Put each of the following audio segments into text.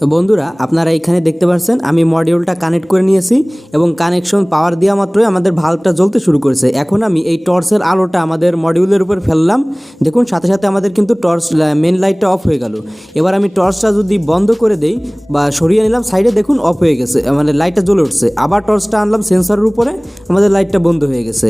তো বন্ধুরা, আপনারা এখানে দেখতে পাচ্ছেন আমি মডিউলটা কানেক্ট করে নিয়েছি এবং কানেকশন পাওয়ার দেওয়া মাত্রই আমাদের ভাল্বটা জ্বলতে শুরু করেছে। এখন আমি এই টর্চের আলোটা আমাদের মডিউলের উপর ফেললাম। দেখুন, সাথে সাথে আমাদের কিন্তু টর্চ মেন লাইটটা অফ হয়ে গেল। এবার আমি টর্চটা যদি বন্ধ করে দেই বা সরিয়ে নিলাম সাইডে দেখুন অফ হয়ে গেছে মানে লাইটটা জ্বলে উঠছে। আবার টর্চটা আনলাম সেন্সরের উপরে, আমাদের লাইটটা বন্ধ হয়ে গেছে।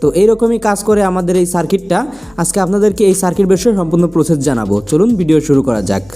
তো এইরকমই কাজ করে আমাদের এই সার্কিটটা আজকে আপনাদেরকে এই সার্কিট বিষয়ে সম্পূর্ণ প্রসেস জানাব। চলুন ভিডিও শুরু করা যাক।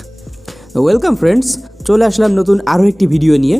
ওয়েলকাম ফ্রেন্ডস চলে আসলাম নতুন আরও একটি ভিডিও নিয়ে।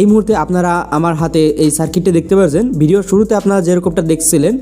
এই মুহূর্তে আপনারা আমার হাতে এই সার্কিটটা দেখতে পাচ্ছেন ভিডিওর শুরুতে আপনারা যেরকমটা দেখছিলেন,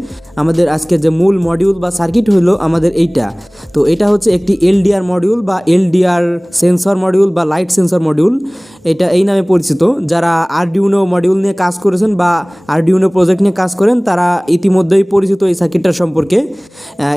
আমাদের আজকে যে মূল মডিউল বা সার্কিট হলো আমাদের এইটা। তো এটা হচ্ছে একটি এলডিআর মডিউল বা এলডিআর সেন্সর মডিউল বা লাইট সেন্সর মডিউল। এটা এই নামে পরিচিত। যারা আরডিউনো মডিউল নিয়ে কাজ করেছেন বা আরডিউনো প্রজেক্ট নিয়ে কাজ করেন, তারা ইতিমধ্যেই পরিচিত এই সার্কিটটার সম্পর্কে।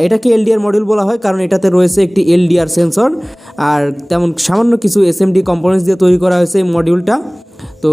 এটাকে এলডিআর মডিউল বলা হয় কারণ এটাতে রয়েছে একটি এলডিআর সেন্সর। আর তেমন সামান্য কিছু এসএমডি কম্পোনেন্টস দিয়ে তৈরি করা হয়েছে এই মডিউলটা। তো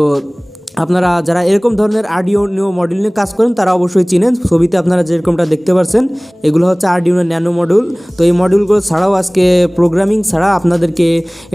আপনারা যারা এরকম ধরনের আরডিও মডিউল নিয়ে কাজ করেন, তারা অবশ্যই চিনেন। ছবিতে আপনারা যেরকমটা দেখতে পাচ্ছেন এগুলো হচ্ছে আরডিউনো ন্যানো মডিউল তো এই মডিউলগুলো ছাড়াও আজকে প্রোগ্রামিং ছাড়া আপনাদেরকে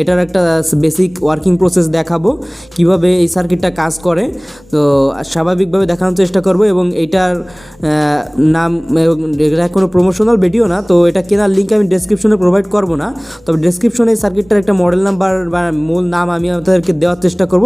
এটার একটা বেসিক ওয়ার্কিং প্রসেস দেখাবো, কীভাবে এই সার্কিটটা কাজ করে। তো স্বাভাবিকভাবে দেখানোর চেষ্টা করব এবং এটার নাম, এটা কোনো প্রমোশনাল ভিডিও না, তো এটা কেনার লিঙ্ক আমি ডেসক্রিপশনে প্রোভাইড করব না। তবে ডেসক্রিপশনে এই সার্কিটটার একটা মডেল নাম্বার বা মূল নাম আমি আপনাদেরকে দেওয়ার চেষ্টা করব।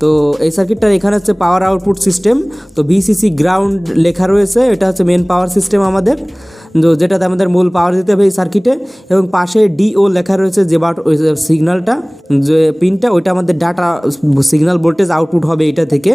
তো এই সার্কিটটার এখানে হচ্ছে পাওয়ার আউটপুট সিস্টেম তো বিসিসি গ্রাউন্ড লেখা রয়েছে, এটা হচ্ছে মেন পাওয়ার সিস্টেম আমাদের, তো যেটাতে আমাদের মূল পাওয়ার দিতে হবে এই সার্কিটে, এবং পাশে ডিও লেখা রয়েছে যে বাট ওই সিগনালটা যে পিনটা ওইটা আমাদের ডাটা সিগনাল ভোল্টেজ আউটপুট হবে এটা থেকে।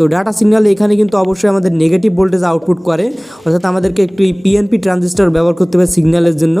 তো ডাটা সিগন্যাল এখানে কিন্তু অবশ্যই আমাদের নেগেটিভ ভোল্টেজ আউটপুট করে, অর্থাৎ আমাদেরকে একটু এই পিএনপি ট্রানজিস্টর ব্যবহার করতে হবে সিগন্যালের জন্য।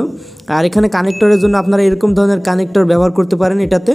আর এখানে কানেক্টরের জন্য আপনারা এরকম ধরনের কানেক্টর ব্যবহার করতে পারেন এটাতে,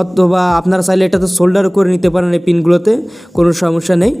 অথবা আপনারা চাইলে এটাতে সোল্ডারও করে নিতে পারেন এই পিনগুলোতে কোনো সমস্যা নেই।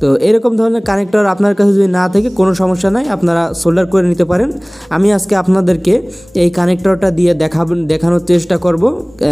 তো এরকম ধরনের কানেক্টর আপনার কাছে যদি না থাকে, কোনো সমস্যা নাই, আপনারা সোল্ডার করে নিতে পারেন। আমি আজকে আপনাদেরকে এই কানেক্টরটা দিয়ে দেখাবেন দেখানোর চেষ্টা করব,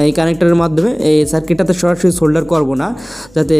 এই কানেক্টরের মাধ্যমে। এই সার্কিটটাতে সরাসরি সোল্ডার করব না, যাতে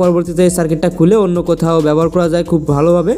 পরবর্তীতে সার্কিটটা খুলে অন্য কোথাও ব্যবহার করা যায় খুব ভালোভাবে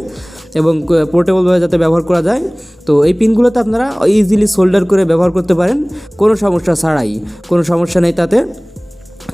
এবং পোর্টেবলভাবে যাতে ব্যবহার করা যায়। তো এই পিনগুলোতে আপনারা ইজিলি সোল্ডার করে ব্যবহার করতে পারেন। কোনো সমস্যা ছাড়াই, কোনো সমস্যা নেই তাতে।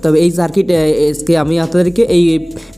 তবে এই সার্কিটকে আমি আপনাদেরকে এই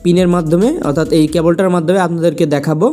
পিনের মাধ্যমে, অর্থাৎ এই কেবলটার মাধ্যমে আপনাদেরকে দেখাবো।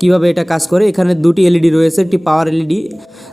কীভাবে এটা কাজ করে? এখানে দুটি এলইডি রয়েছে, একটি পাওয়ার এলইডি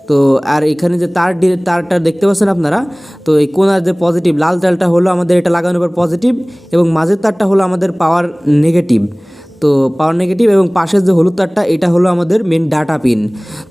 তো, আর এখানে যে তার তারটা দেখতে পাচ্ছেন আপনারা? তো, এই কোনার যে পজিটিভ লাল তালটা হলো আমাদের এটা লাগানোর পর পজিটিভ এবং মাঝের তারটা হলো আমাদের পাওয়ার নেগেটিভ তো পাওয়ার নেগেটিভ এবং পাশের যে হলুদ তারটা, এটা হলো আমাদের মেন ডাটা পিন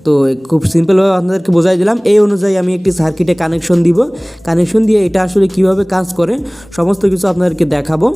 তো খুব সিম্পলভাবে আপনাদেরকে বোঝাই দিলাম। এই অনুযায়ী আমি একটি সার্কিটে কানেকশন দিব। কানেকশন দিয়ে এটা আসলে কীভাবে কাজ করে, সমস্ত কিছু আপনাদেরকে দেখাবো।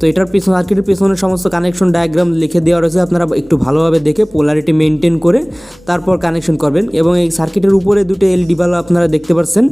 তো এটার পিছনে সার্কিটের পিছনে সমস্ত কানেকশন ডায়াগ্রাম লিখে দেওয়া রয়েছে। আপনারা একটু ভালোভাবে দেখে পোলারিটি মেনটেন করে তারপর কানেকশন করবেন। এবং এই সার্কিটের উপরে দুটো এলইডি বাল্ব আপনারা দেখতে পাচ্ছেন।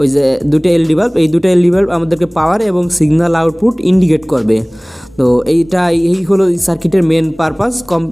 ওই যে দুটো এলইডি বাল্ব এই দুটো এলইডি বাল্ব আমাদেরকে পাওয়ার এবং সিগন্যাল আউটপুট ইন্ডিকেট করবে। তো এইটা এই হলো এই সার্কিটের মেন পারপাস কম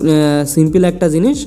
সিম্পল একটা জিনিস,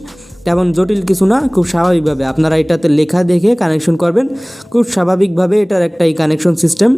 তেমন জটিল কিছু না, খুব স্বাভাবিকভাবে। আপনারা এটাতে লেখা দেখে কানেকশন করবেন। খুব স্বাভাবিকভাবে এটার একটা এই কানেকশন সিস্টেম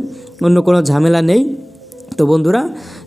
অন্য কোনো ঝামেলা নেই। তো বন্ধুরা,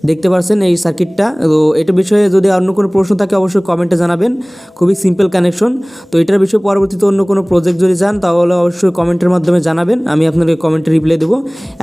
দেখতে পাচ্ছেন এই সার্কিটটা তো এটা বিষয়ে যদি অন্য কোনো প্রশ্ন থাকে, অবশ্যই কমেন্টে জানাবেন। খুবই সিম্পল কানেকশন তো এটার বিষয়ে পরবর্তীতে অন্য কোনো প্রজেক্ট যদি চান, তাহলে অবশ্যই কমেন্টের মাধ্যমে জানাবেন। আমি আপনাদের কমেন্টে রিপ্লাই দেবো।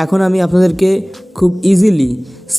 এখন আমি আপনাদেরকে খুব ইজিলি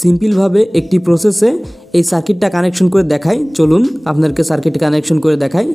সিম্পলভাবে একটি প্রসেসে এই সার্কিটটা কানেকশন করে দেখাই। চলুন আপনাদেরকে সার্কিট কানেকশন করে দেখাই।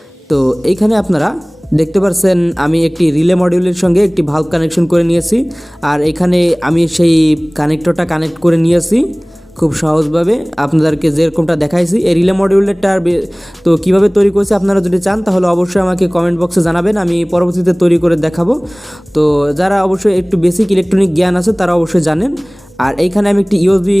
তো এইখানে আপনারা দেখতে পাচ্ছেন আমি একটি রিলে মডিউলের সঙ্গে একটি ভাল্ব কানেকশন করে নিয়েছি। আর এখানে আমি সেই কানেক্টরটা কানেক্ট করে নিয়েছি খুব সহজভাবে। আপনাদেরকে যেরকমটা দেখাইছি, এই রিলে মডিউলেরটার বে- তো কীভাবে তৈরি করেছি আপনারা যদি চান, তাহলে অবশ্যই আমাকে কমেন্ট বক্সে জানাবেন, আমি পরবর্তীতে তৈরি করে দেখাবো। তো যারা অবশ্যই একটু বেসিক ইলেকট্রনিক জ্ঞান আছে, তারা অবশ্যই জানেন। আর এইখানে আমি একটি ইউএসবি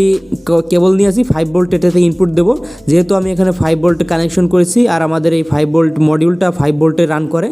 কেবল নিয়ে আসি ফাইভ ভোল্ট এটাতে ইনপুট দেবো। যেহেতু আমি এখানে ফাইভ ভোল্ট কানেকশন করেছি, আর আমাদের এই ফাইভ ভোল্ট মডিউলটা ফাইভ ভোল্টে রান করে।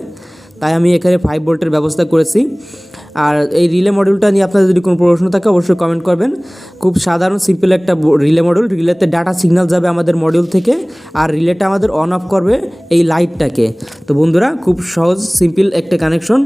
তাই আমি এখানে ফাইভ ভোল্টের ব্যবস্থা করেছি। আর এই রিলে মডেলটা নিয়ে আপনাদের যদি কোনো প্রশ্ন থাকে, অবশ্যই কমেন্ট করবেন। খুব সাধারণ সিম্পল একটা রিলে মডেল রিলেতে ডাটা সিগন্যাল যাবে আমাদের মডিউল থেকে, আর রিলেটা আমাদের অন অফ করবে এই লাইটটাকে তো বন্ধুরা, খুব সহজ সিম্পল একটা কানেকশন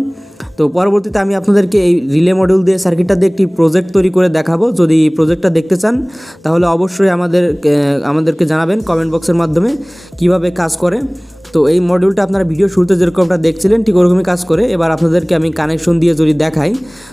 তো পরবর্তীতে আমি আপনাদেরকে এই রিলে মডিউল দিয়ে সার্কিটটা দিয়ে একটি প্রজেক্ট তৈরি করে দেখাবো। যদি প্রজেক্টটা দেখতে চান, তাহলে অবশ্যই আমাদের আমাদেরকে জানাবেন কমেন্ট বক্সের মাধ্যমে কীভাবে কাজ করে। তো এই মডিউলটা আপনারা ভিডিও শুরুতে যেরকমটা দেখছিলেন, ঠিক ওরকমই কাজ করে। এবার আপনাদেরকে আমি কানেকশন দিয়ে যদি দেখাই,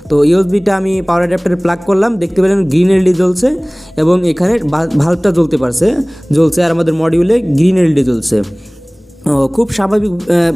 তো ইউএসবিটা আমি পাওয়ার অ্যাডাপ্টারে প্লাগ করলাম, দেখতে পেলেন গ্রিন এলডি জ্বলছে এবং এখানে ভাল্বটা জ্বলতে পারছে। জ্বলছে আর আমাদের মডিউলে গ্রিন এলডি জ্বলছে। খুব স্বাভাবিক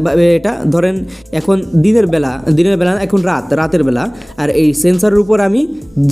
ভাবে এটা। ধরেন এখন দিনের বেলা দিনের বেলা এখন রাত, রাতের বেলা। আর এই সেন্সারের উপর আমি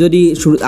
যদি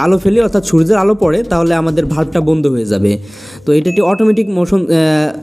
আলো ফেলি, অর্থাৎ সূর্যের আলো পড়ে, তাহলে আমাদের ভাল্বটা বন্ধ হয়ে যাবে। তো এটা একটি অটোমেটিক মোশন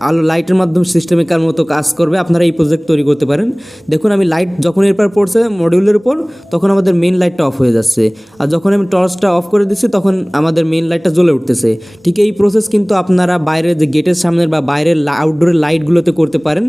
আলো লাইটের মাধ্যমে সিস্টেমিকার মতো কাজ করবে। আপনারা এই প্রজেক্ট তৈরি করতে পারেন। দেখুন, আমি লাইট যখন এরপর পড়ছে মডিউলের উপর, তখন আমাদের মেন লাইটটা অফ হয়ে যাচ্ছে। আর যখন আমি টর্চটা অফ করে দিচ্ছি, তখন আমাদের মেন লাইটটা জ্বলে উঠতেছে। ঠিক এই প্রসেস কিন্তু আপনারা বাইরের যে গেটের সামনের বা বাইরের আউটডোরের লাইটগুলোতে করতে পারেন।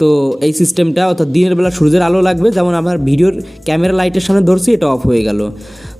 তো এই সিস্টেমটা অর্থাৎ দিনের বেলা সূর্যের আলো লাগবে। যেমন আমার ভিডিওর ক্যামেরা লাইটের সামনে ধরছি, এটা অফ হয়ে গেল।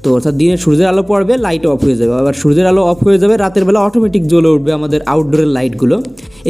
তো অর্থাৎ দিনে সূর্যের আলো পড়বে লাইট অফ হয়ে যাবে। আবার সূর্যের আলো অফ হয়ে যাবে, রাতের বেলা অটোমেটিক জ্বলে উঠবে আমাদের আউটডোরের লাইটগুলো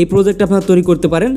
এই প্রজেক্ট আপনারা তৈরি করতে পারেন।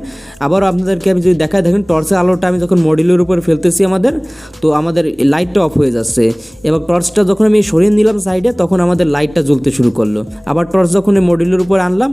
আবার আপনাদেরকে আমি যদি দেখায় দেখেন টর্চের আলোটা আমি যখন মডিউলের উপর ফেলতেছি আমাদের, তো আমাদের লাইটটা অফ হয়ে যাচ্ছে। এবং টর্চটা যখন আমি সরিয়ে নিলাম সাইডে তখন আমাদের লাইটটা জ্বলতে শুরু করল। আবার টর্চ যখন এই মডিউলের উপর আনলাম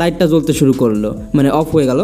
লাইটটা জ্বলতে শুরু করল। মানে অফ হয়ে গেল।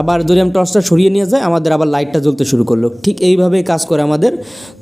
আবার যদি আমি টর্চটা সরিয়ে নিয়ে যাই, আমাদের আবার লাইটটা জ্বলতে শুরু করল। ঠিক এইভাবেই কাজ করে আমাদের।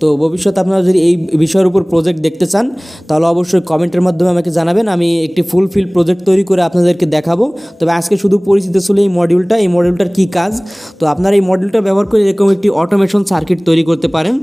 তো ভবিষ্যতে আপনারা যদি এই বিষয়ের উপর প্রজেক্ট দেখতে চান, তাহলে অবশ্যই কমেন্টের মাধ্যমে আমাকে জানাবেন। আমি একটি ফুল ফিল প্রজেক্ট তৈরি করে আপনাদেরকে দেখাবো। তবে আজকে শুধু পরিচিত ছিল এই মডিউলটা এই মডিউলটার কী কাজ? তো আপনারা এই মডিউলটা ব্যবহার করে এরকম একটি অটোমেশন সার্কিট তৈরি করতে পারেন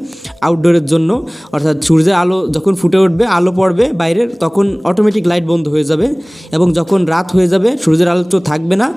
আউটডোরের জন্য। অর্থাৎ সূর্যের আলো যখন ফুটে উঠবে, আলো পড়বে বাইরের, তখন অটোমেটিক লাইট বন্ধ হয়ে যাবে। এবং যখন রাত হয়ে যাবে, সূর্যের আলো তো থাকবে না,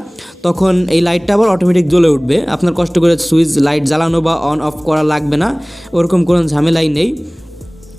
তখন এই লাইটটা আবার অটোমেটিক জ্বলে উঠবে। আপনার কষ্ট করে সুইচ লাইট জ্বালানো বা অন অফ করা লাগবে না। ওরকম কোনো ঝামেলাই নেই।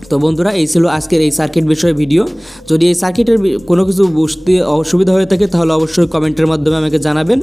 তো বন্ধুরা, এই ছিল আজকের এই সার্কিট বিষয়ে ভিডিও যদি এই সার্কিটের কোনো কিছু বুঝতে অসুবিধা হয়ে থাকে, তাহলে অবশ্যই কমেন্টের মাধ্যমে আমাকে জানাবেন।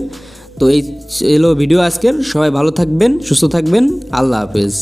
তো এই এলো ভিডিও আজকের। সবাই ভালো থাকবেন, সুস্থ থাকবেন। আল্লাহ হাফেজ।